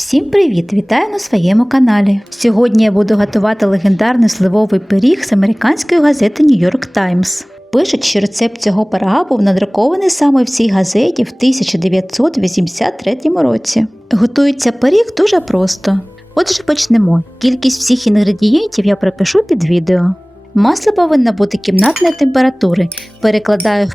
Всім привіт! Вітаю на своєму каналі. Сьогодні я буду готувати легендарний сливовий пиріг з американської газети New York Times. Пишуть, що рецепт цього пирога був надрукований саме в цій газеті в 1983 році. Готується пиріг дуже просто. Отже, почнемо. Кількість всіх інгредієнтів я пропишу під відео. Масло повинно бути кімнатної температури. Перекладаю в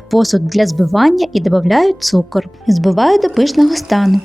посуд для збивання і додаю цукор. Збиваю до пишного стану.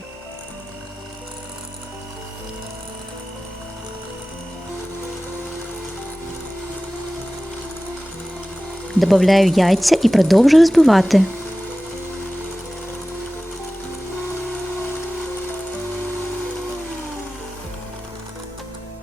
Добавляю яйця і продовжую збивати.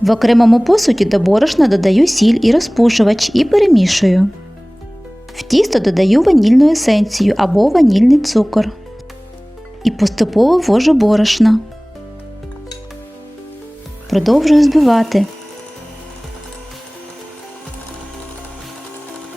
В окремому посуді до борошна додаю сіль і розпушувач і перемішую. В тісто додаю ванільну есенцію або ванільний цукор. І поступово ввожу борошно. Продовжую збивати.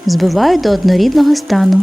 Збиваю до однорідного стану.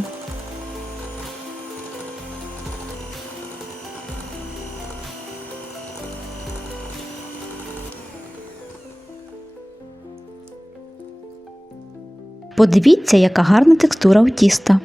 Подивіться, яка гарна текстура у тіста.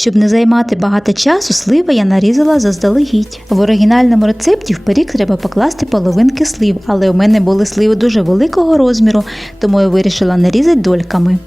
Щоб не займати багато часу, сливи я нарізала заздалегідь. В оригінальному рецепті в пиріг треба покласти половинки слив, але у мене були сливи дуже великого розміру, тому я вирішила нарізати дольками.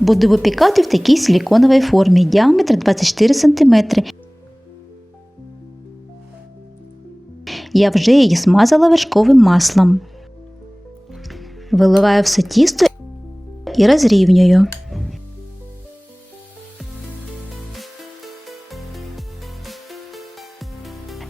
Буду випікати в такій силіконовій формі, діаметр 24 см. Я вже її смазала вершковим маслом. Виливаю все тісто і розрівнюю.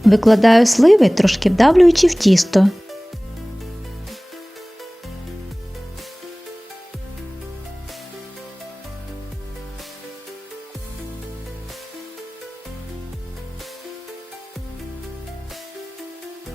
Викладаю сливи, трошки вдавлюючи в тісто.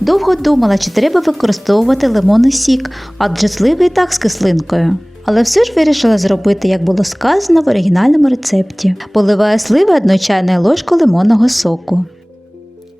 Довго думала, чи треба використовувати лимонний сік, адже сливи і так з кислинкою. Але все ж вирішила зробити, як було сказано в оригінальному рецепті. Поливаю сливи одною чайною ложкою лимонного соку.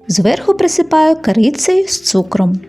Зверху присипаю корицею з цукром.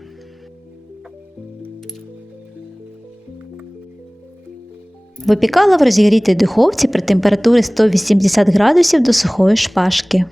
Випікала в розігрітій духовці при температурі 180 градусів до сухої шпажки.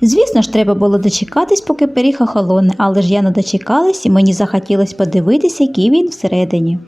Звісно ж, треба було дочекатись, поки пиріг охолоне, але ж я не дочекалась і мені захотілося подивитися, який він всередині.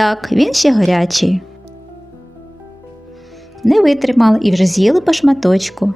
Так, він ще гарячий. Не витримали і вже з'їли по шматочку.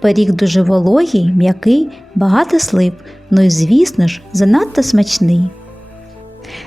Пиріг дуже вологий, м'який, багато слив, ну і, звісно ж, занадто смачний.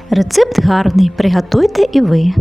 Рецепт гарний, приготуйте і ви.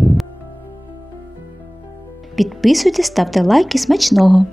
Підписуйтесь, ставте лайки смачного.